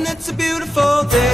and it's a beautiful day.